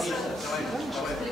Merci.